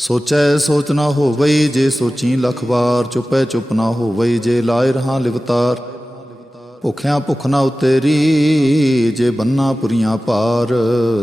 ਸੋਚੈ ਸੋਚ ਨਾ ਹੋਵਈ ਜੇ ਸੋਚੀ ਲਖ ਵਾਰ, ਚੁਪੈ ਚੁਪ ਨਾ ਹੋਵਈ ਜੇ ਲਾਇ ਰਹਾ ਲਿਵਤਾਰ। ਭੁਖਿਆਂ ਭੁਖ ਨਾ ਉਤੇਰੀ ਜੇ ਬੰਨਾ ਪੁਰੀਆਂ ਪਾਰ।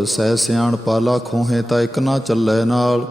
ਸਹਿ ਸਿਆਣ ਪਾਲਾ ਖੋਹੇ ਤਾਂ ਇਕ ਨਾ ਚੱਲੈ ਨਾਲ।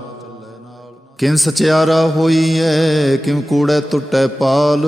ਕਿਨ ਸਚਿਆਰਾ ਹੋਈ ਐ ਕਿਮ ਕੂੜੈ ਟੁੱਟੈ ਪਾਲ।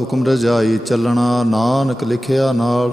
ਹੁਕਮ ਰਜਾਈ ਚੱਲਣਾ ਨਾਨਕ ਲਿਖਿਆ ਨਾਲ।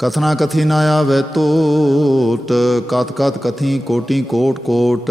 ਕਥਨਾ ਕਥੀ ਨਾ ਆਵੇ ਟੋਟ ਕਤ ਕਤ ਕਥੀ ਕੋਟੀ ਕੋਟ ਕੋਟ,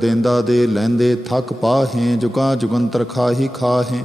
ਦੇਂਦਾ ਦੇ ਲੈਂਦੇ ਥਕ ਪਾਹੇ, ਜੁਗਾ ਜੁਗੰਤਰ ਖਾਹੀ ਖਾਹੇ।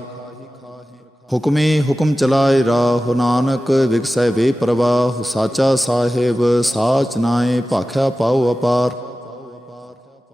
ਹੁਕਮੇ ਹੁਕਮ ਚਲਾਏ ਰਾਹ, ਨਾਨਕ ਵਿਗਸੈ ਵੇ ਪ੍ਰਵਾਹ, ਸਾਚਾ ਸਾਹਿਬ ਸਾਚ ਨਾਏ, ਭਾਖਿਆ ਪਾਉ ਅਪਾਰ।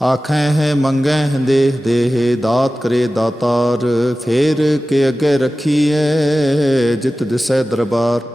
ਆਖੈ ਹੈ, ਮੰਗੈ ਹੈ ਦੇਹ ਦੇਹ, ਦਾਤ ਕਰੇ ਦਾਤਾਰ, ਫੇਰ ਕੇ ਅੱਗੇ ਰੱਖੀਐ, ਜਿਤ ਦਿਸੈ ਦਰਬਾਰ।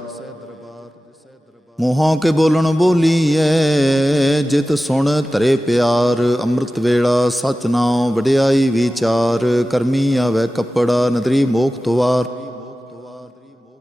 ਮੋਹਾਂ ਕੇ ਬੋਲਣ ਬੋਲੀਐ, ਜਿਤ ਸੁਣ ਧਰੇ ਪਿਆਰ, ਅੰਮ੍ਰਿਤ ਵੇਲਾ ਸਚ ਨਾਉ ਵਡਿਆਈ ਵਿਚਾਰ, ਕਰਮੀ ਆਵੇ ਕੱਪੜਾ, ਨਦਰੀ ਮੋਖ ਤੁਵਾਰ।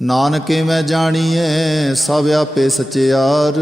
ਨਾਨਕੇ ਮੈਂ ਜਾਣੀਐ, ਸਭ ਆਪੇ ਸਚਿਆਰ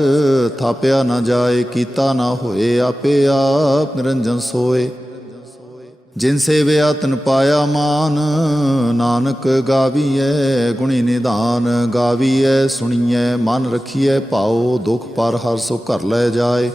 ਥਾਪਿਆ ਨਾ ਜਾਏ, ਕੀਤਾ ਨਾ ਹੋਏ ਆਪੇ ਆਪ ਨਿਰੰਜਨ ਸੋਏ। ਜਿਨ ਸੇਵਿਆ ਤਨ ਪਾਇਆ ਮਾਨ, ਨਾਨਕ ਗਾਵੀਐ ਗੁਣੀ ਨਿਧਾਨ, ਗਾਵੀਐ ਸੁਣੀਐ ਮਨ ਰਖੀਐ ਭਾਉ, ਦੁਖ ਪਰ ਹਰ ਸੋ ਘਰ ਲੈ ਜਾਏ।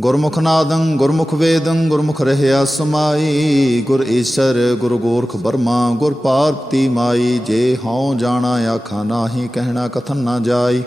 ਗੁਰਮੁਖ ਨਾਦੰ, ਗੁਰਮੁਖ ਵੇਦੰ, ਗੁਰਮੁਖ ਰਹਿਆ ਸਮਾਈ, ਗੁਰ ਈਸ਼ਰ, ਗੁਰ ਗੋਰਖ ਬਰਮਾ, ਗੁਰ ਪਾਰਤੀ ਮਾਈ, ਜੇ ਹਉ ਜਾਣਾ, ਆਖਾਂ ਨਾਹੀ, ਕਹਿਣਾ ਕਥਨ ਨਾ ਜਾਈ।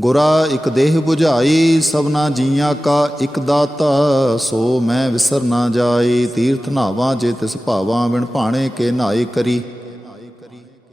ਗੁਰਾ ਇਕ ਦੇਹ 부ਝਾਈ ਸਭਨਾ ਜੀਆਂ ਕਾ ਇਕ ਦਾਤਾ, ਸੋ ਮੈਂ ਵਿਸਰ ਨਾ ਜਾਈ, ਤੀਰਥ ਨਾਵਾਂ ਜੇ ਤਿਸ ਭਾਵਾਂ ਬਿਨ ਭਾਣੇ ਕੇ ਨਾਈ ਕਰੀ।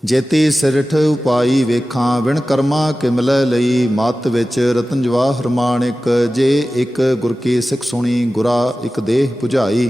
ਜੇਤੀ ਸਿਰਠ ਉਪਾਈ ਵੇਖਾਂ, ਵਿਣ ਕਰਮਾ ਕਿ ਲਈ, ਮਤ ਵਿੱਚ ਰਤਨ ਜਵਾਹਰ ਮਾਣਿਕ ਜੇ ਇਕ ਗੁਰ ਕੀ ਸਿੱਖ ਸੁਣੀ, ਗੁਰਾ ਇੱਕ ਦੇਹ 부ਝਾਈ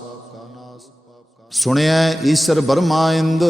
ਸੁਣਿਆ ਈਸ਼ਰ ਬਰਮਾਇੰਦ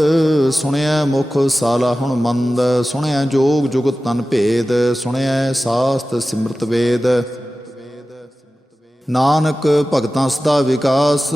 ਸੁਣਿਆ ਸੁਣਿਐ ਮੁਖ ਸਾਲਾ ਹੁਣ ਮੰਦ ਸੁਣਿਆ ਜੋਗ ਜੁਗਤ ਤਨ ਭੇਦ ਸੁਣਿਆ ਸਾਸਤ ਸਿਮਰਤ ਵੇਦ। ਨਾਨਕ ਭਗਤਾਂ ਸਦਾ ਵਿਕਾਸ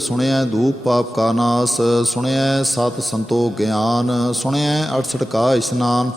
ਸੁਣਿਆ ਧੂਪ ਪਾਪ ਕਾ ਨਾਸ, ਸੁਣਿਐ ਸਤ ਸੰਤੋਖ ਗਿਆਨ ਸੁਣਿਆ 68 ਕਾ ਇਸ਼ਨਾਨ।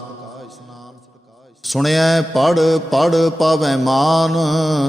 ਸੁਣਿਐ ਪੜ ਪੜ ਪਾਵੈ ਮਾਨ,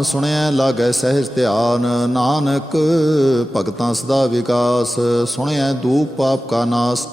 ਸੁਣਿਐ ਲਾਗੈ ਸਹਿਜ ਧਿਆਨ, ਨਾਨਕ ਭਗਤਾਂ ਸਦਾ ਵਿਕਾਸ, ਸੁਣਿਐ ਦੂਪ ਪਾਪ ਕਾ ਨਾਸ।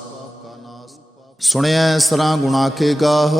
ਸੁਣਿਐ ਸਰਾਂ ਗੁਣਾ ਕੇ ਗਾਹ,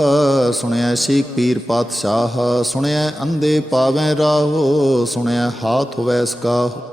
ਸੁਣਿਐ ਸ਼ੀਖ ਪੀਰ ਪਾਤਸ਼ਾਹ, ਸੁਣਿਐ ਅੰਦੇ ਪਾਵੈ ਰਾਹੋ, ਸੁਣਿਐ ਹਾਥ ਹੋਵੈ ਸਕਾਹ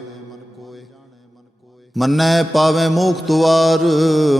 ਮੰਨੈ ਪਾਵੇ ਮੋਖ ਦੁਆਰ,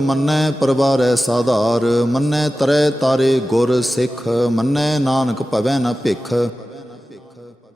ਮੰਨੈ ਪਰਵਾਰੈ ਸਾਧਾਰ, ਮੰਨੈ ਤਰੈ ਤਾਰੇ ਗੁਰ ਸਿੱਖ, ਮੰਨੈ ਨਾਨਕ ਭਵੈ ਨ ਭਿਖ।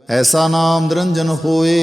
ਐਸਾ ਨਾਮ ਨਿਰੰਜਨ ਹੋਏ,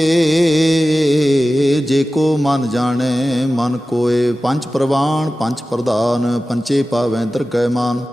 ਜੇ ਕੋ ਮਨ ਜਾਣੈ, ਮਨ ਕੋਏ। ਪੰਜ ਪ੍ਰਵਾਨ ਪੰਜ ਪ੍ਰਧਾਨ ਪੰਚੇ ਪਾਵੈ ਦਰਗਹਿ ਮਾਨ।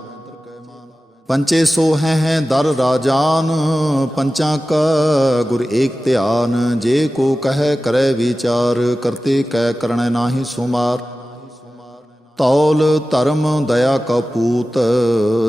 ਪੰਚੇ ਸੋ ਹੈ ਹੈ ਦਰ ਰਾਜਾਨ, ਪੰਚਾਂ ਕ ਗੁਰ ਏਕ ਧਿਆਨ, ਜੇ ਕੋ ਕਹੈ ਕਰੈ ਵਿਚਾਰ, ਕਰਤੇ ਕੈ ਕਰਣੈ ਨਾਹੀ ਸੁਮਾਰ। ਤੌਲ ਧਰਮ ਦਇਆ ਕਪੂਤ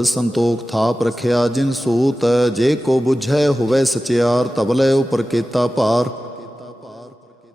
ਸੰਤੋਖ ਥਾਪ ਰਖਿਆ ਜਿਨ ਸੂਤ, ਜੇ ਕੋ ਬੁਝੈ ਹੋਵੇ ਸਚਿਆਰ ਤਬਲੇ ਉਪਰ ਕੀਤਾ ਭਾਰ।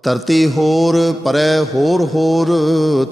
ਧਰਤੀ ਹੋਰ, ਪਰੈ ਹੋਰ ਹੋਰ,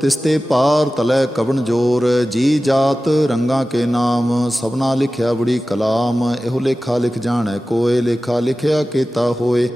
ਤਿਸਤੇ ਪਾਰ ਤਲੈ ਕਵਣ ਜੋਰ, ਜੀ ਜਾਤ ਰੰਗਾਂ ਕੇ ਨਾਮ, ਸਭਨਾ ਲਿਖਿਆ ਬੜੀ ਕਲਾਮ, ਇਹੋ ਲੇਖਾ ਲਿਖ ਜਾਣੈ ਕੋਏ, ਲੇਖਾ ਲਿਖਿਆ ਕੀਤਾ ਹੋਏ।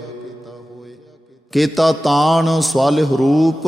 ਕੇਤਾ ਤਾਣ ਸਵਾਲਿਹ ਰੂਪ,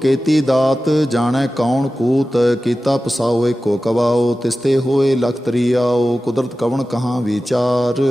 ਕੇਤੀ ਦਾਤ ਜਾਣੈ ਕੌਣ ਕੂਤ, ਕੀਤਾ ਪਸਾਓ ਕੋ ਕਵਾਓ, ਤਿਸਤੇ ਹੋਏ ਲਖ ਤਰੀਆਓ ਕੁਦਰਤ ਕਵਣ ਕਹਾਂ ਵਿਚਾਰ,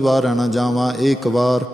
ਵਾਰ ਨ ਜਾਵਾਂ ਏਕ ਵਾਰ।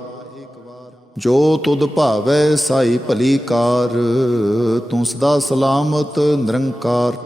ਜੋ ਤੁਧ ਭਾਵੈ ਸਾਈ ਭਲੀ ਕਾਰ, ਤੂੰ ਸਦਾ ਸਲਾਮਤ ਨਿਰੰਕਾਰ।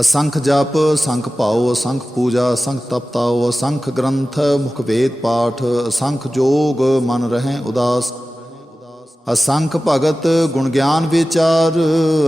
ਅਸੰਖ ਜਪ ਸੰਖ ਭਾਉ, ਅਸੰਖ ਪੂਜਾ, ਅਸੰਖ ਤਪਤਾਉ ਅਸੰਖ ਗ੍ਰੰਥ, ਮੁਖ ਵੇਦ ਪਾਠ, ਅਸੰਖ ਜੋਗ, ਮਨ ਰਹਿ ਉਦਾਸ। ਅਸੰਖ ਭਗਤ, ਗੁਣ ਗਿਆਨ ਵਿਚਾਰ,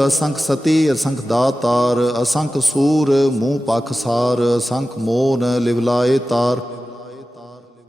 ਅਸੰਖ ਸਤੀ, ਅਸੰਖ ਦਾਤਾਰ, ਅਸੰਖ ਸੂਰ, ਮੂੰਹ ਪਖ ਸਾਰ, ਅਸੰਖ ਮੋਨ ਲਿਵਲਾਏ ਤਾਰ।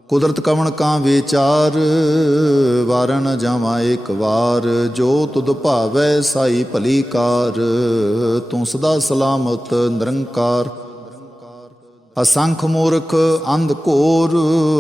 ਕੁਦਰਤ ਕਵਣ ਕਾ ਵਿਚਾਰ ਵਾਰਨ ਜਾਵਾਂ ਇੱਕ ਵਾਰ, ਜੋ ਤੁਧ ਭਾਵੈ ਸਾਈ ਭਲੀ ਕਾਰ, ਤੂੰ ਸਦਾ ਸਲਾਮਤ ਨਿਰੰਕਾਰ। ਅਸੰਖ ਮੂਰਖ ਅੰਧ ਘੋਰ,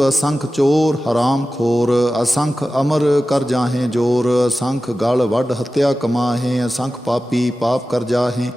ਅਸੰਖ ਚੋਰ ਹਰਾਮ ਖੋਰ, ਅਸੰਖ ਅਮਰ ਕਰ ਜਾਹੇ ਜੋਰ, ਅਸੰਖ ਗਲ ਵੱਢ ਹੱਤਿਆ ਕਮਾਹੇ, ਅਸੰਖ ਪਾਪੀ ਪਾਪ ਕਰ ਜਾਹੇ।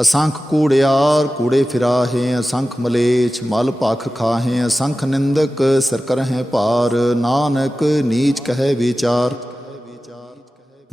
ਅਸੰਖ ਕੂੜਿਆਰ ਕੂੜੇ ਫਿਰਾਹੇ, ਅਸੰਖ ਮਲੇਛ ਮਲ ਭਖ ਖਾਹੇ, ਅਸੰਖ ਨਿੰਦਕ ਸਿਰ ਕਰਹਿ ਭਾਰ, ਨਾਨਕ ਨੀਚ ਕਹੈ ਵਿਚਾਰ।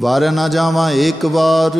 ਵਾਰ ਨਾ ਜਾਵਾਂ ਏਕ ਵਾਰ,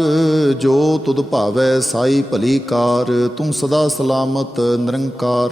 ਜੋ ਤੁਧ ਭਾਵੈ ਸਾਈ ਭਲੀ ਕਾਰ, ਤੂੰ ਸਦਾ ਸਲਾਮਤ ਨਿਰੰਕਾਰ।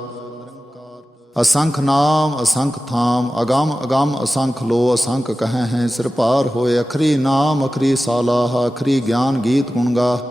ਅਸੰਖ ਨਾਮ, ਅਸੰਖ ਥਾਮ, ਅਗੰਮ ਅਗੰਮ ਅਸੰਖ ਲੋ, ਅਸੰਖ ਕਹੈ ਹੈ ਸਿਰ ਭਾਰ ਹੋਏ, ਅਖਰੀ ਨਾਮ, ਅਖਰੀ ਸਾਲਾਹ, ਅਖਰੀ ਗਿਆਨ ਗੀਤ ਗੁਣ ਗਾ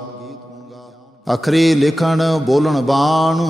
ਅਖਰੀ ਲਿਖਣ ਬੋਲਣ ਬਾਣ,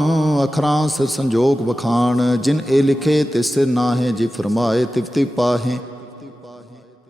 ਅਖਰਾਂ ਸਿਰ ਸੰਜੋਗ ਬਖਾਣ ਜਿਨ ਇਹ ਲਿਖੇ ਤਿਸ ਸਿਰ ਨਾਹੇ ਜੀ ਫਰਮਾਏ ਤਿਵਤੀ ਪਾਹੇ।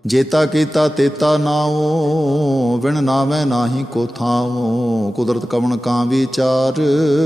ਜੇਤਾ ਕੀਤਾ ਤੇਤਾ ਨਾਉ, ਵਿਣ ਨਾਵੇਂ ਨਾਹੀ ਕੋ ਥਾਉ। ਕੁਦਰਤ ਕਵਣ ਕਾਂ ਵਿਚਾਰ,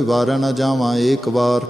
ਵਾਰ ਨ ਜਾਵਾਂ ਏਕ ਵਾਰ।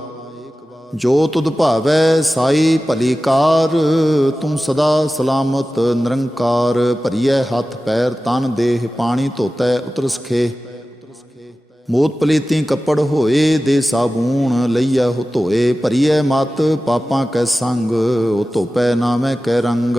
ਜੋ ਤੁਧ ਭਾਵੈ ਸਾਈ ਭਲੀ ਕਾਰ, ਤੂੰ ਸਦਾ ਸਲਾਮਤ ਨਿਰੰਕਾਰ। ਭਰੀਐ ਹੱਥ ਪੈਰ ਤਨ ਦੇਹ, ਪਾਣੀ ਧੋਤੈ ਉਤਰ ਸਖੇ ਮੋਤ ਪਲੀਤੀ ਕੱਪੜ ਹੋਏ ਦੇ ਸਾਬੂਣ ਲਈਐ ਹੋ ਧੋਏ, ਭਰੀਐ ਮਤ ਪਾਪਾਂ ਕੈ ਸੰਗ, ਉਹ ਧੋਪੈ ਨਾਮੈ ਕੈ ਰੰਗ।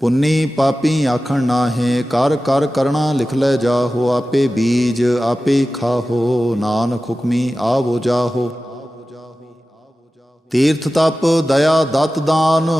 ਪੁੰਨੀ ਪਾਪੀ ਆਖਣ ਨਾਹੇ, ਕਰ ਕਰ ਕਰਣਾ ਲਿਖ ਲੈ ਜਾਹੋ, ਆਪੇ ਬੀਜ ਆਪੇ ਖਾਹੋ, ਨਾਨਕ ਹੁਕਮੀ ਆਵੋ ਜਾਹੋ। ਤੀਰਥ ਤਪ, ਦਇਆ ਦਤ ਦਾਨ,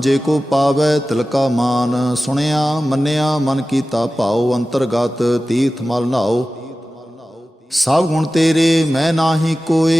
ਜੇ ਕੋ ਪਾਵੈ ਤਿਲਕਾ ਮਾਨ। ਸੁਣਿਆ ਮੰਨਿਆ ਮਨ ਕੀਤਾ ਭਾਉ, ਅੰਤਰਗਤ ਤੀਰਥ ਮਲ ਨਾਓ ਸਭ ਗੁਣ ਤੇਰੇ, ਮੈਂ ਨਾਹੀ ਕੋਏ।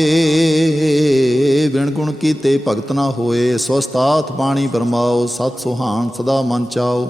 ਵਿਣ ਗੁਣ ਕੀਤੇ ਭਗਤ ਨਾ ਹੋਏ। ਸਵਸਤਾਤ ਬਾਣੀ ਬਰਮਾਓ, ਸਤ ਸੁਹਾਣ ਸਦਾ ਮਨ ਚਾਓ।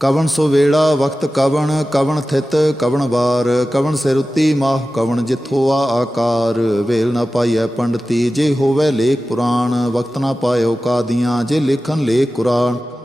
ਕਵਣ ਸੋ ਵੇੜਾ, ਵਕਤ ਕਵਣ ਕਵਣ ਥਿਤ ਕਵਣ ਵਾਰ। ਕਵਣ ਸਿਰ ਉਤੀ ਮਾਹ, ਕਵਣ ਜਿਥੋ ਆ ਆਕਾਰ। ਵੇਲ ਨਾ ਪਾਈਐ ਪੰਡਤੀ, ਜੇ ਹੋਵੇ ਲੇਖ ਪੁਰਾਣ। ਵਕਤ ਨਾ ਪਾਇਓ ਕਾਦੀਆਂ, ਜੇ ਲਿਖਨ ਲੇਖ ਕੁਰਾਨ।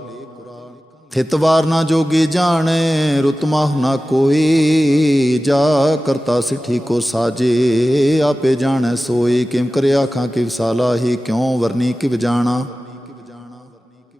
ਥਿਤਵਾਰ ਨਾ ਜੋਗੀ ਜਾਣੇ, ਰੁਤਮਾ ਨਾ ਕੋਈ। ਜਾ ਕਰਤਾ ਸਿੱਠੀ ਕੋ ਸਾਜੇ, ਆਪੇ ਜਾਣੈ ਸੋਈ ਕਿਮ ਕਰਿਆ ਆਖਾਂ ਕਿ ਵਿਸਾਲਾ ਹੀ, ਕਿਉ ਵਰਨੀ, ਕਿਵ ਜਾਣਾ।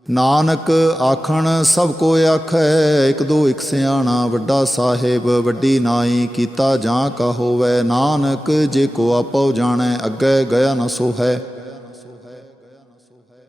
ਨਾਨਕ ਆਖਣ, ਸਭ ਕੋ ਆਖੈ, ਇਕ ਦੋ ਇਕ ਸਿਆਣਾ, ਵੱਡਾ ਸਾਹਿਬ, ਵੱਡੀ ਨਾਈ, ਕੀਤਾ ਜਾਂ ਕਾ ਹੋਵੇ। ਨਾਨਕ ਜੇ ਕੋ ਆਪੋ ਜਾਣੈ, ਅੱਗੇ ਗਿਆ ਨਾ ਸੋ ਹੈ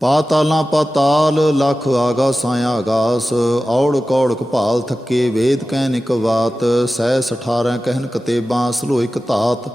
ਪਾਤਾਲਾਂ ਪਾਤਾਲ, ਲਖ ਆਗਾਸਾਂ ਆਗਾਸ, ਔੜ ਕੌੜ ਕਪਾਲ ਥੱਕੇ ਵੇਦ ਕਹਿ ਇਕ ਬਾਤ ਸਹਿ 18 ਕਹਿਨ ਕਤੇਬਾਂ, ਸਲੋ ਇਕ ਧਾਤ।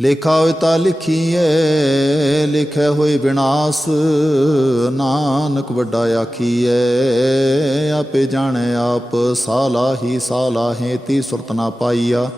ਲੇਖਾ ਹੋਇ ਤਾਂ ਲਿਖੀਐ, ਲਿਖੇ ਹੋਏ ਵਿਨਾਸ਼, ਨਾਨਕ ਵੱਡਾ ਆਖੀਐ, ਆਪੇ ਜਾਣੇ ਆਪ ਸਾਲਾ ਹੀ ਸਾਲਾ ਤੀ ਸੁਰਤ ਨਾ ਪਾਈਆ।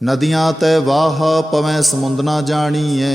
ਨਦੀਆਂ ਤੈ ਵਾਹ ਪਵੈ ਸਮੁੰਦ ਨਾ ਜਾਣੀਐ।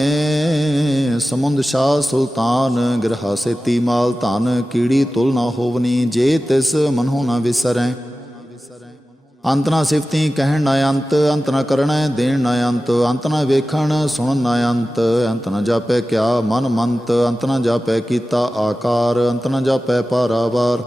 ਸਮੁੰਦ ਸ਼ਾਹ ਸੁਲਤਾਨ ਗ੍ਰਹਾ ਸੇਤੀ ਮਾਲ ਧਨ, ਕੀੜੀ ਤੁਲ ਨਾ ਹੋਵਨੀ, ਜੇ ਤਿਸ ਮਨਹੁ ਨਾ ਵਿਸਰੈ। ਅੰਤ ਨਾ ਸਿਫਤੀ ਕਹਿਣ ਨਾ ਅੰਤ ਅੰਤ ਨਾ ਕਰਣੈ ਦੇਣ ਨਾ ਅੰਤ ਅੰਤ ਨਾ ਵੇਖਣ ਸੁਣ ਨਾ ਅੰਤ। ਅੰਤ ਨਾ ਜਾਪੈ ਕਿਆ ਮਨ ਮੰਤ, ਅੰਤ ਨਾ ਜਾਪੈ ਕੀਤਾ ਆਕਾਰ, ਅੰਤ ਨਾ ਜਾਪੈ ਪਾਰਾਵਾਰ।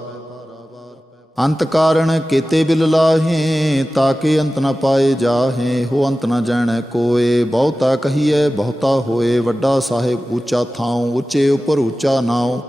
ਅੰਤ ਕਾਰਣ ਕੀਤੇ ਬਿਲ ਲਾਹੇ, ਤਾਕੇ ਅੰਤ ਨਾ ਪਾਏ ਜਾਹੇ, ਹੋ ਅੰਤ ਨਾ ਜਾਣੈ ਕੋਏ। ਬਹੁਤਾ ਕਹੀਐ, ਬਹੁਤਾ ਹੋਏ, ਵੱਡਾ ਸਾਹਿਬ ਉੱਚਾ ਥਾਉ, ਉੱਚੇ ਉਪਰ ਉੱਚਾ ਨਾਉ।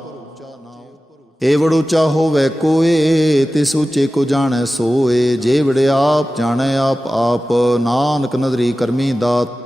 ਏ ਵਡ ਉੱਚਾ ਹੋਵੇ ਕੋਏ, ਤਿਸ ਉੱਚੇ ਕੋ ਜਾਣੈ ਸੋਏ। ਜੇ ਵਡ ਆਪ, ਜਾਣੈ ਆਪ ਆਪ। ਨਾਨਕ ਨਦਰੀ ਕਰਮੀ ਦਾਤ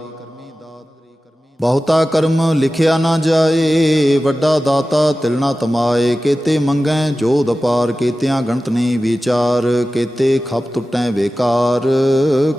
ਬਹੁਤਾ ਕਰਮ ਲਿਖਿਆ ਨਾ ਜਾਏ, ਵੱਡਾ ਦਾਤਾ ਤਿਲਣਾ ਤਮਾਏ। ਕੀਤੇ ਮੰਗੈ ਜੋਧ ਪਾਰ ਕੀਤਿਆਂ ਗਣਤ ਨਹੀਂ ਵਿਚਾਰ। ਕੀਤੇ ਖਪ ਟੁੱਟੈ ਬੇਕਾਰ।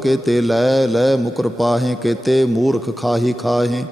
ਕੀਤੇ ਲੈ ਲੈ ਮੁਕਰ ਪਾਹੇ, ਕੀਤੇ ਮੂਰਖ ਖਾਹੀ ਖਾਹੇ।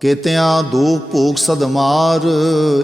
ਕੇਤਿਆਂ ਦੂਖ ਭੂਖ ਸਦਮਾਰ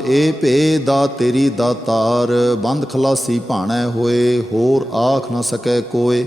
ਏ ਭੇ ਦਾ ਤੇਰੀ ਦਾਤਾਰ। ਬੰਦ ਖਲਾਸੀ ਭਾਣੈ ਹੋਏ, ਹੋਰ ਆਖ ਨਾ ਸਕੈ ਕੋਏ।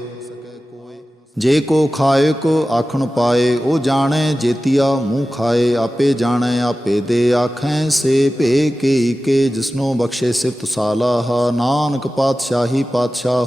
ਜੇ ਕੋ ਖਾਏ ਕੋ ਆਖਣ ਪਾਏ, ਉਹ ਜਾਣੈ ਜੇਤੀਆ, ਮੂੰਹ ਖਾਏ, ਆਪੇ ਜਾਣੈ, ਆਪੇ ਦੇ ਆਖੈ, ਸੇ ਭੇ ਕੇ ਕੇ, ਜਿਸਨੋ ਬਖਸ਼ੇ ਸਿਫਤ ਸਾਲਾਹ, ਨਾਨਕ ਪਾਤਸ਼ਾਹੀ ਪਾਤਸ਼ਾਹ।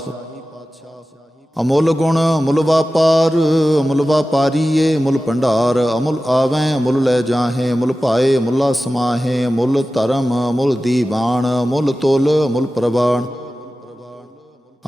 ਅਮੁੱਲ ਗੁਣ ਅਮੁੱਲ ਵਾਪਾਰ, ਅਮੁੱਲ ਵਾਪਾਰੀਏ ਮੁੱਲ ਭੰਡਾਰ, ਅਮੁੱਲ ਆਵੈ, ਅਮੁੱਲ ਲੈ ਜਾਹੇ, ਅਮੁੱਲ ਪਾਏ ਅਮੁੱਲਾ ਸਮਾਹੇ, ਅਮੁੱਲ ਧਰਮ, ਅਮੁੱਲ ਦੀਵਾਨ, ਅਮੁੱਲ ਤੁਲ, ਅਮੁੱਲ ਪ੍ਰਵਾਨ।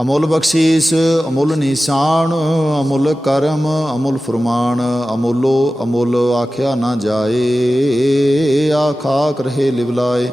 ਅਮੁੱਲ ਬਖਸ਼ੀਸ, ਅਮੁੱਲ ਨਿਸ਼ਾਨ, ਅਮੁੱਲ ਕਰਮ, ਅਮੁੱਲ ਫਰਮਾਨ, ਅਮੁੱਲੋ ਅਮੁੱਲ ਆਖਿਆ ਨਾ ਜਾਏ ਆਖਾਕ ਰਹੇ ਲਿਵਲਾਏ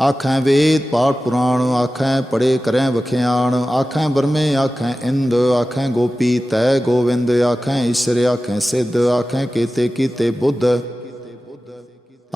ਆਖੈ ਵੇਦ, ਪਾਠ ਪੁਰਾਣ, ਆਖੈ ਪੜੇ ਕਰੈ ਵਖਿਆਣ, ਆਖੈ ਬਰਮੇ ਆਖੈ ਇੰਦ, ਆਖੈ ਗੋਪੀ ਤੈ ਗੋਵਿੰਦ, ਆਖੈ ਈਸ਼ਰ, ਆਖੈ ਸਿੱਧ, ਆਖੈ ਕੀਤੇ ਕੀਤੇ ਬੁੱਧ।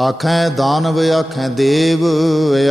ਆਖੈ ਦਾਨਵ, ਆਖਾਂ ਦੇਵ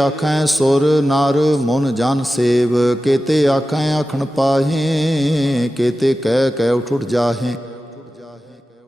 ਆਖੈ ਸੁਰ ਨਰ ਮਨ ਜਨ ਸੇਵ। ਕੀਤੇ ਆਖੈ ਆਖਣ ਪਾਹੇ, ਕੀਤੇ ਕਹਿ ਕਹਿ ਉਠ ਉਠ ਜਾਹੇ।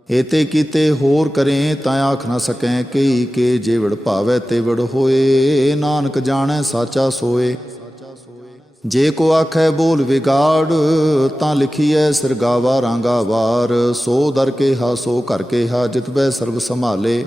ਏਤੇ ਕੀਤੇ ਹੋਰ ਕਰੇ, ਤਾਂ ਆਖ ਨਾ ਸਕੈ ਕਈ ਕੇ ਜੇਵੜ ਭਾਵੈ ਤੇਵੜ ਹੋਏ। ਨਾਨਕ ਜਾਣੈ ਸਾਚਾ ਸੋਏ। ਜੇ ਕੋ ਆਖੈ ਬੋਲ ਵਿਗਾੜ, ਤਾਂ ਲਿਖੀਐ ਸਰਗਾਵਾ ਰਾਂਗਾ ਵਾਰ। ਸੋ ਦਰ ਕੇ ਹਾ, ਸੋ ਕਰਕੇ ਹਾ ਜਿਤਬੈ ਸਰਬ ਸੰਭਾਲੇ।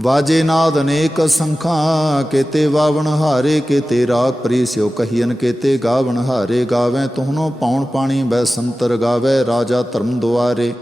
ਵਾਜੇ ਨਾਦ ਅਨੇਕ ਸੰਖਾਂ, ਕੇਤੇ ਵਾਵਣ ਹਾਰੇ, ਕੇਤੇ ਰਾਗ ਪ੍ਰੀ ਪ੍ਰੀਸਿਓ ਕਹੀਨ ਕੇਤੇ ਗਾਵਣ ਹਾਰੇ, ਗਾਵੇਂ ਤੁਹਨੋ ਪਾਉਣ ਪਾਣੀ, ਬੈ ਸੰਤਰ ਗਾਵੇ ਰਾਜਾ ਧਰਮ ਦੁਆਰੇ।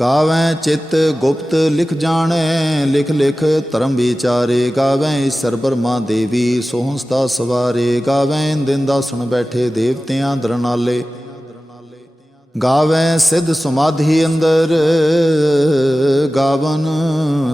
ਗਾਵੇਂ ਚਿਤ ਗੁਪਤ ਲਿਖ ਜਾਣੈ, ਲਿਖ ਲਿਖ ਧਰਮ ਵਿਚਾਰੇ। ਗਾਵੇਂ ਈਸ਼ਰ ਬਰਮਾ ਦੇਵੀ ਸੋਹੰਸਤਾ ਸਵਾਰੇ। ਗਾਵੇਂ ਦਿਨ ਦਾਸਣ ਬੈਠੇ ਦੇਵਤਿਆਂ ਦਰਨਾਲੇ। ਗਾਵੇਂ ਸਿੱਧ ਸਮਾਧੀ ਅੰਦਰ। ਗਾਵਨ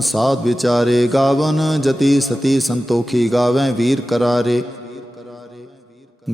ਸਾਧ ਵਿਚਾਰੇ, ਗਾਵਨ ਜਤੀ ਸਤੀ ਸੰਤੋਖੀ, ਗਾਵੇਂ ਵੀਰ ਕਰਾਰੇ।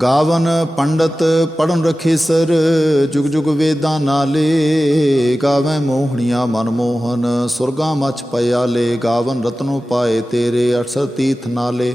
ਗਾਵਨ ਪੰਡਤ ਪੜਨ ਰਖੇ ਸਰ, ਜੁਗ ਜੁਗ ਵੇਦਾਂ ਨਾਲੇ। ਗਾਵੇਂ ਮੋਹਣੀਆਂ ਮਨ ਮੋਹਨ, ਸੁਰਗਾ ਮਚ ਪਿਆਲੇ। ਗਾਵਨ ਰਤਨੋ ਪਾਏ ਤੇਰੇ, ਅਠਸਰ ਤੀਰਥ ਨਾਲੇ।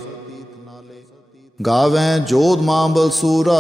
ਗਾਵੇਂ ਜੋਧ ਮਾਂ ਬਲਸੂਰਾ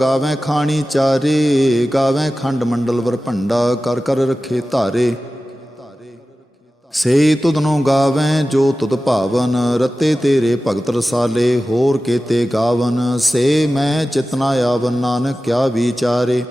ਗਾਵੇਂ ਖਾਣੀ ਚਾਰੇ, ਗਾਵੇਂ ਖੰਡ ਮੰਡਲ ਵਰ ਭੰਡਾ, ਕਰ ਕਰ ਰੱਖੇ ਧਾਰੇ। ਸੇ ਤੁਧਨੋਂ ਗਾਵੇਂ ਜੋ ਤੁਧ ਭਾਵਨ, ਰਤੇ ਤੇਰੇ ਭਗਤ ਰਸਾਲੇ, ਹੋਰ ਕੀਤੇ ਗਾਵਨ। ਸੇ ਮੈਂ ਚਿਤਨਾ ਆਵਨ, ਨਾਨਕ ਕਿਆ ਵਿਚਾਰੇ।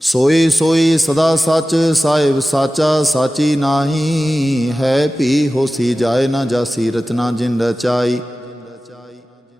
ਸੋਈ ਸੋਈ ਸਦਾ ਸੱਚ, ਸਾਹਿਬ ਸਾਚਾ, ਸਾਚੀ ਨਾਹੀ। ਹੈ ਭੀ ਹੋਸੀ ਜਾਏ ਨਾ ਜਾਸੀ ਰਚਨਾ ਜਿਨ ਰਚਾਈ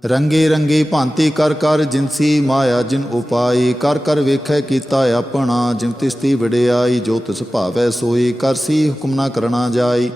ਰੰਗੇ ਰੰਗੇ ਭਾਂਤੀ ਕਰ ਕਰ ਜਿਨਸੀ ਮਾਇਆ ਜਿਨ ਉਪਾਈ, ਕਰ ਕਰ ਵੇਖੈ ਕੀਤਾ ਆਪਣਾ ਜਿਨ ਤਿਸਤੀ ਵਡਿਆਈ ਜੋ ਤਿਸ ਭਾਵੈ ਸੋਈ ਕਰਸੀ ਹੁਕਮ ਨਾ ਕਰਨਾ ਜਾਈ।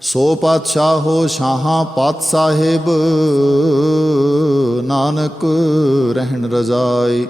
ਸੋ ਪਾਤਸ਼ਾਹੋ ਸ਼ਾਹਾਂ ਪਾਤ ਸਾਹਿਬ, ਨਾਨਕ ਰਹਿਣ ਰਜ਼ਾਈ।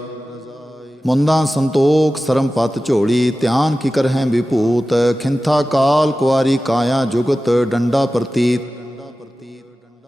ਮੁੰਦਾ ਸੰਤੋਖ ਸਰਮ ਪਤ ਝੋਲੀ, ਧਿਆਨ ਕੀ ਕਰ ਹੈ ਵਿਭੂਤ, ਖਿੰਥਾ ਕਾਲ ਕੁਆਰੀ ਕਾਇਆ ਜੁਗਤ ਡੰਡਾ ਪ੍ਰਤੀਤ।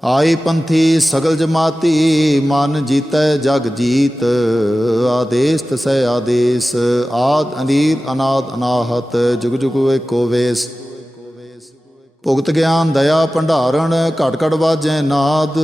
ਆਈ ਪੰਥੀ ਸਗਲ ਜਮਾਤੀ, ਮਨ ਜੀਤੈ ਜਗ ਜੀਤ। ਆਦੇਸ ਤਸੈ ਆਦੇਸ, ਆਦ ਅਨੀਲ ਅਨਾਦ ਅਨਾਹਤ, ਜੁਗ ਜੁਗ ਏਕੋ ਵੇਸ। ਭੁਗਤ ਗਿਆਨ ਦਇਆ ਭੰਡਾਰਣ, ਘਟ ਘਟ ਵਾਜੈ ਨਾਦ।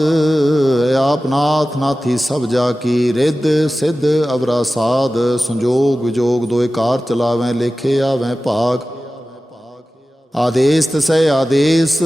ਆਪ ਨਾਥ ਨਾਥੀ ਸਭ ਜਾ ਕੀ ਰਿੱਧ, ਸਿੱਧ ਅਵਰਾ ਸਾਧ। ਸੰਜੋਗ ਵਿਜੋਗ ਦੋਇ ਕਾਰ ਚਲਾਵੈ, ਲੇਖੇ ਆਵੈ ਭਾਗ। ਆਦੇਸ ਤਸੈ ਆਦੇਸ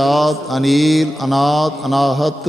ਆਤ ਅਨੀਲ ਅਨਾਤ ਅਨਾਹਤ,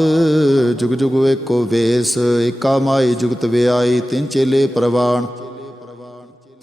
ਜੁਗ ਜੁਗ ਏਕੋ ਵੇਸ, ਏਕਾ ਮਾਈ ਜੁਗਤ ਵਿਆਈ ਤਿੰਨ ਚੇਲੇ ਪ੍ਰਵਾਣ।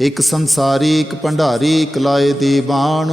ਇਕ ਸੰਸਾਰੀ, ਇਕ ਭੰਡਾਰੀ, ਇਕ ਲਾਏ ਦੀ ਬਾਣ।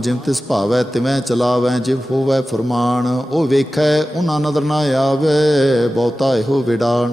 ਜਿਮ ਤਿਸ ਭਾਵੈ ਤਿਵੇਂ ਚਲਾਵੈ, ਜਿਵ ਹੋਵੈ ਫਰਮਾਨ। ਉਹ ਵੇਖੈ, ਉਹਨਾਂ ਨਦਰ ਨਾ ਆਵੇ, ਬਹੁਤਾ ਇਹੋ ਵਿਡਾਣ।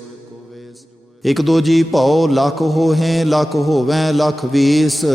ਇਕ ਦੋ ਜੀ ਭਉ ਲੱਖ ਹੋਹੈ, ਲੱਖ ਹੋਵੈ ਲੱਖ ਵੀਸ,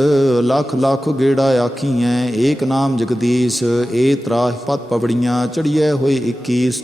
ਲੱਖ ਲੱਖ ਗੇੜਾ ਆਖੀਐ, ਏਕ ਨਾਮ ਜਗਦੀਸ਼, ਏ ਤਰਾਹ ਪਤ ਪਵੜੀਆਂ ਚੜੀਐ ਹੋਏ 21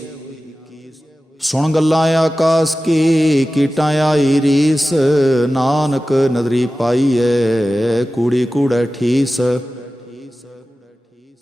ਸੁਣ ਗੱਲਾਂ ਆਕਾਸ ਕੀ, ਕੀਟਾਂ ਆਈ ਰੀਸ, ਨਾਨਕ ਨਦਰੀ ਪਾਈਐ, ਕੂੜੀ ਕੂੜੈ ਠੀਸ।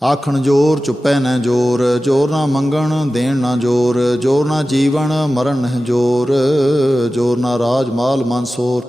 ਆਖਣ ਜੋਰ ਚੁੱਪੈ ਨਾ ਜੋਰ ਜੋਰ ਨਾ ਮੰਗਣ ਦੇਣ ਨਾ ਜੋਰ ਜੋਰ ਨਾ ਜੀਵਨ ਮਰਨ ਨਹਿ ਜੋਰ ਜੋਰ ਨਾ ਰਾਜ ਮਾਲ ਮਨਸੋਰ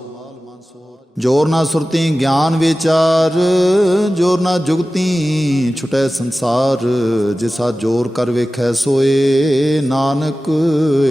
ਜੋਰ ਨਾ ਸੁਰਤੀ ਗਿਆਨ ਵਿਚਾਰ, ਜੋਰ ਨਾ ਜੁਗਤੀ ਛੁਟੈ ਸੰਸਾਰ, ਜਿਸਾ ਜੋਰ ਕਰ ਵੇਖੈ ਸੋਏ, ਨਾਨਕ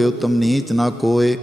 ਉਤਮ ਨੀਚ ਨਾ ਕੋਏ।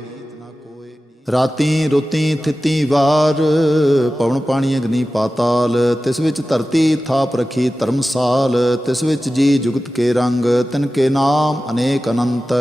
ਰਾਤੀ ਰੁਤੀ ਥਿਤੀ ਵਾਰ, ਪਵਨ ਪਾਣੀ ਅਗਨੀ ਪਾਤਾਲ, ਤਿਸ ਵਿੱਚ ਧਰਤੀ ਥਾਪ ਰਖੀ ਧਰਮਸਾਲ, ਤਿਸ ਵਿੱਚ ਜੀ ਜੁਗਤ ਕੇ ਰੰਗ, ਤਿਨ ਕੇ ਨਾਮ ਅਨੇਕ ਅਨੰਤ।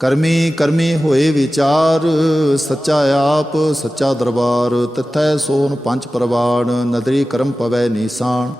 ਕਰਮੀ ਕਰਮੀ ਹੋਏ ਵਿਚਾਰ, ਸੱਚਾ ਆਪ, ਸੱਚਾ ਦਰਬਾਰ, ਤਿਥੈ ਸੋਨ ਪੰਜ ਪ੍ਰਵਾਨ ਨਦਰੀ ਕਰਮ ਪਵੈ ਨੀਸਾਨ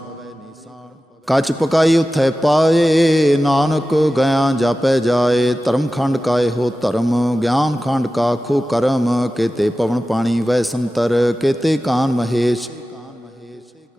ਕੱਚ ਪਕਾਈ ਉਥੈ ਪਾਏ, ਨਾਨਕ ਗਿਆ ਜਾਪੈ ਜਾਏ, ਧਰਮ ਖੰਡ ਕਾਏ ਹੋ ਧਰਮ, ਗਿਆਨ ਖੰਡ ਕਾ ਖੋ ਕਰਮ, ਕੇਤੇ ਪਵਨ ਪਾਣੀ ਵੈ ਸੰਤਰ, ਕੇਤੇ ਕਾਨ ਮਹੇਸ਼,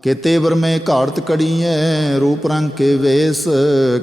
ਕੇਤੇ ਵਰਮੇ ਘਾੜਤ ਕੜੀਐ, ਰੂਪ ਰੰਗ ਕੇ ਵੇਸ,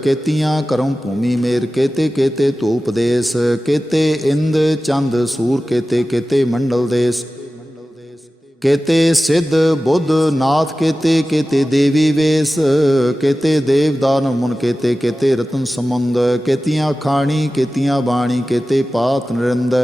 ਕੇਤੀਆਂ ਕਰਮ ਭੂਮੀ ਮੇਰ, ਕੇਤੇ ਕੇਤੇ ਧੂਪ ਦੇਸ, ਕੇਤੇ ਇੰਦ ਚੰਦ ਸੂਰ, ਕੇਤੇ ਕੇਤੇ ਮੰਡਲ ਦੇਸ। ਕੇਤੇ ਸਿੱਧ ਬੁੱਧ ਨਾਥ, ਕੇਤੇ ਕੇਤੇ ਦੇਵੀ ਵੇਸ, ਕੇਤੇ ਦੇਵਦਾਨ ਮੁਨ, ਕੇਤੇ ਕੇਤੇ ਰਤਨ ਸਮੁੰਦ ਕੇਤੀਆਂ ਖਾਣੀ, ਕੇਤੀਆਂ ਬਾਣੀ, ਕੇਤੇ ਪਾਤ ਨਰਿੰਦ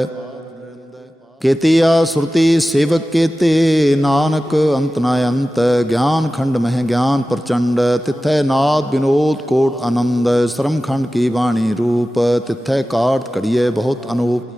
ਕੇਤੀਆ ਸੁਰਤੀ ਸੇਵਕ, ਕੇਤੇ ਨਾਨਕ ਅੰਤ ਨਾ ਅੰਤ, ਗਿਆਨ ਖੰਡ ਮਹਿ ਗਿਆਨ ਪ੍ਰਚੰਡ, ਤਿਥੈ ਨਾਦ ਬਿਨੋਦ ਕੋਟ ਆਨੰਦ, ਸ਼ਰਮ ਖੰਡ ਕੀ ਬਾਣੀ ਰੂਪ, ਤਿਥੈ ਕਾਟ ਘੜੀਏ ਬਹੁਤ ਅਨੂਪ।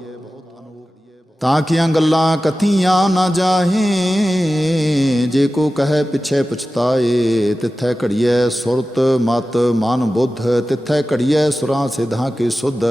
ਤਾਂ ਕੀਆਂ ਗੱਲਾਂ ਕਥੀਆਂ ਨਾ ਜਾਹੇ? ਜੇ ਕੋ ਕਹੈ ਪਿਛੇ ਪਛਤਾਏ, ਤਿਥੈ ਘੜੀਐ ਸੁਰਤ, ਮਤ ਮਨ ਬੁੱਧ, ਤਿਥੈ ਘੜੀਐ ਸੁਰਾਂ ਸਿਧਾਂ ਕੀ ਸੁਧ।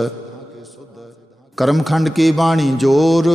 ਕਰਮਖੰਡ ਕੀ ਬਾਣੀ ਜੋਰ,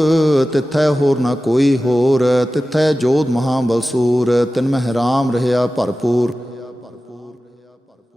ਤਿਥੈ ਹੋਰ ਨਾ ਕੋਈ ਹੋਰ, ਤਿਥੈ ਜੋਤ ਮਹਾਬਲਸੂਰ, ਤਿਨ ਮਹਿ ਰਾਮ ਰਹਾ ਭਰਪੂਰ।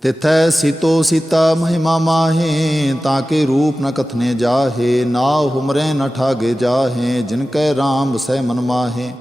ਤਿਥੈ ਸੀਤੋ ਸੀਤਾ ਮਹਿਮਾ ਮਾਹੇ, ਤਾਂ ਕੇ ਰੂਪ ਨ ਕਥਨੇ ਜਾਹੇ, ਨਾ ਹੁਮਰੇ ਨ ਠਾਗੇ ਜਾਹੇ, ਜਿਨ ਕੈ ਰਾਮ ਵਸੈ ਮਨ ਮਾਹੇ।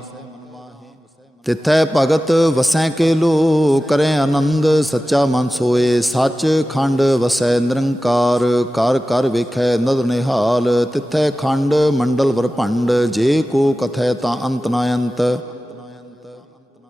ਤਿਥੈ ਭਗਤ ਵਸੈ ਕੇ ਲੋ ਕਰੇ ਆਨੰਦ ਸੱਚਾ ਮਨ ਸੋਏ, ਸੱਚ ਖੰਡ ਵਸੈ ਨਿਰੰਕਾਰ, ਕਰ ਕਰ ਵੇਖੈ ਨਦਰ ਨਿਹਾਲ। ਤਿਥੈ ਖੰਡ ਮੰਡਲ ਵਰਭੰਡ, ਜੇ ਕੋ ਕਥੈ ਤਾਂ ਅੰਤ ਨਾ ਅੰਤ।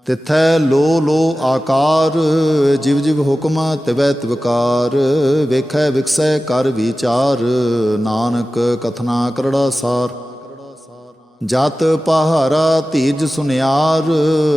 ਤਿਥੈ ਲੋ ਲੋ ਆਕਾਰ, ਜਿਵ ਜਿਵ ਹੁਕਮ ਤਿਵੈ ਤਵਕਾਰ ਵੇਖੈ ਵਿਕਸੈ ਕਰ ਵਿਚਾਰ, ਨਾਨਕ ਕਥਨਾ ਕਰੜਾ ਸਾਰ। ਜਤ ਪਹਾਰਾ ਧੀਜ ਸੁਨਿਆਰ,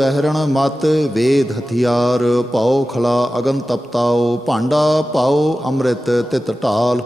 ਅਹਰਣ ਮਤ ਵੇਦ ਹਥਿਆਰ ਪਾਉ ਖਲਾ ਅਗਨ ਤਪਤਾਓ ਭਾਂਡਾ ਪਾਉ ਅੰਮ੍ਰਿਤ ਤਿਤ ਢਾਲ।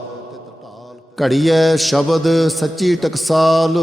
ਘੜੀਐ ਸ਼ਬਦ ਸੱਚੀ ਟਕਸਾਲ,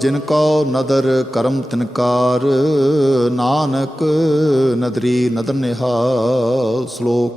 ਜਿਨ ਕੋ ਨਦਰ ਕਰਮ ਤਿਨਕਾਰ। ਨਾਨਕ ਨਦਰੀ ਨਦਰ ਨਿਹਾਲ ਸ਼ਲੋਕ।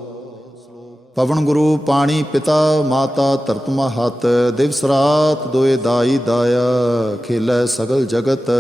ਪਵਨ ਗੁਰੂ ਪਾਣੀ ਪਿਤਾ, ਮਾਤਾ ਧਰਤ ਮਹਤ, ਦਿਵਸ ਰਾਤ ਦੋਏ ਦਾਈ ਦਾਇਆ, ਖੇਲੇ ਸਗਲ ਜਗਤ।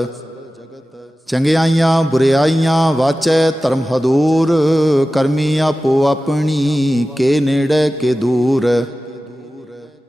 ਚੰਗਿਆਈਆਂ ਬੁਰਿਆਈਆਂ ਵਾਚੈ ਧਰਮ ਹਦੂਰ, ਕਰਮੀ ਆਪੋ ਆਪਣੀ, ਕੇ ਨੇੜੇ ਕੇ ਦੂਰ।